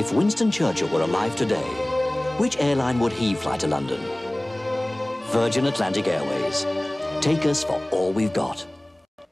If Winston Churchill were alive today, which airline would he fly to London? Virgin Atlantic Airways. Take us for all we've got.